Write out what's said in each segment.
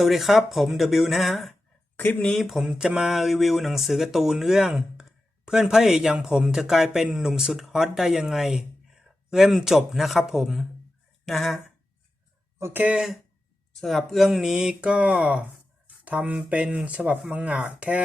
สวัสดีครับ ผม W นะฮะ คลิปนี้ผมจะมารีวิวหนังสือการ์ตูนเรื่อง เพื่อนพระเอกอย่างผมจะกลายเป็นหนุ่มสุดฮอตได้ยังไง เล่มจบนะครับผมนะฮะ โอเคสำหรับเรื่องนี้ก็ทำเป็นฉบับมังงะแค่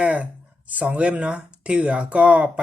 สองเล่มเนาะที่เหลือก็ไป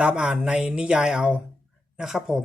ตามอ่านในนิยายเอานะครับผม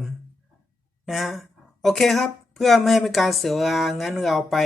นะฮะ โอเคครับเพื่อไม่ให้เป็นการเสียเวลางั้นเราไป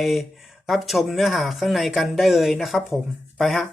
รับชมเนื้อหาข้างในกันได้เลยนะครับ ผมไปฮะ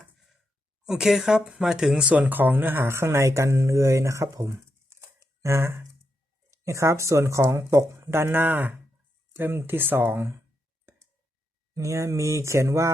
โอเคครับ มาถึงส่วนของเนื้อหาข้างในกันเลยนะครับ ผมนะนี่ครับ ส่วนของปกด้านหน้าเล่มที่สองเนี่ยมีเขียนว่า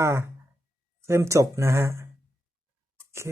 เล่มจบนะฮะโอเค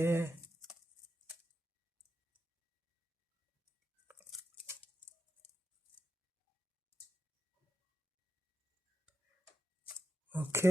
โอเค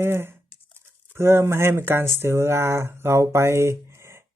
เพื่อไม่ให้มีการเสียเวลาเราไป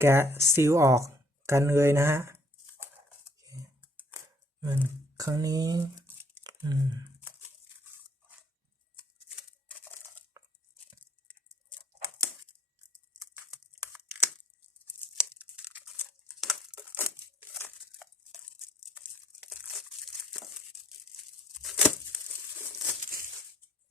แกะซีลออกกันเลยนะฮะเหมือนครั้งนี้ อืม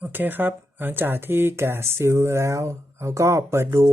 โอเคครับ หลังจากที่แกะซีลแล้วเราก็เปิดดู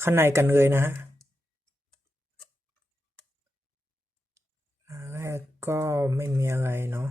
ข้างในกันเลยนะฮะแรกก็ไม่มีอะไรเนาะ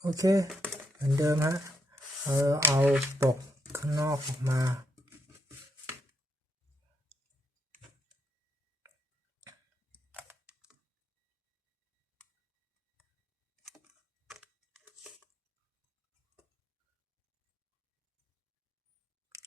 โอเค เหมือนเดิมฮะเราเอาปกข้างนอกออกมา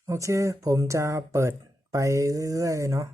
โอเค ผมจะเปิดไปเรื่อยๆเนาะ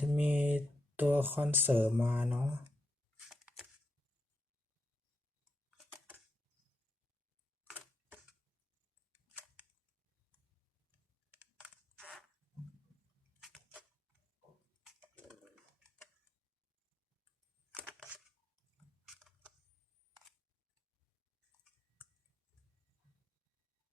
จะมีตัวคอนเสิร์ตมาเนาะ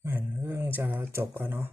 เหมือนเรื่องจะจบแล้วเนาะ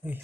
เฮ้ย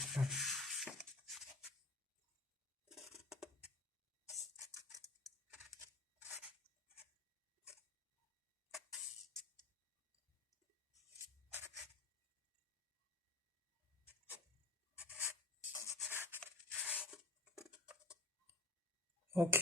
โอเค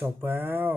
จบแล้ว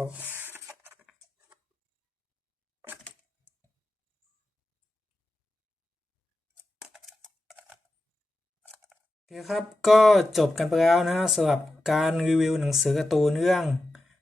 โอเคครับ ก็จบกันไปแล้วนะฮะสำหรับการรีวิวหนังสือการ์ตูนเรื่อง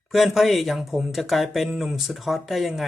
เพื่อนพระเอกอย่างผมจะกลายเป็นหนุ่มสุดฮอตได้ยังไง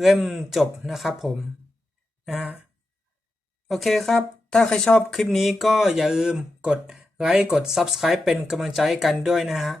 เริ่มจบนะครับผมนะฮะโอเคครับ ถ้าใครชอบคลิปนี้ก็อย่าลืมกดไลค์กด Subscribe เป็นกำลังใจกันด้วยนะฮะ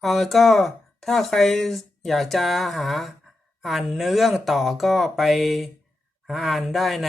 เอาแล้วก็ถ้าใครอยากจะหาอ่านเนื้อเรื่องต่อก็ไปหาอ่านได้ใน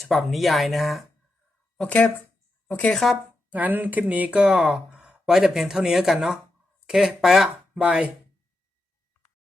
ฉบับนิยายนะฮะ โอเค โอเคครับ งั้นคลิปนี้ก็ไว้แต่เพียงเท่านี้แล้วกันเนาะ โอเค ไปละบาย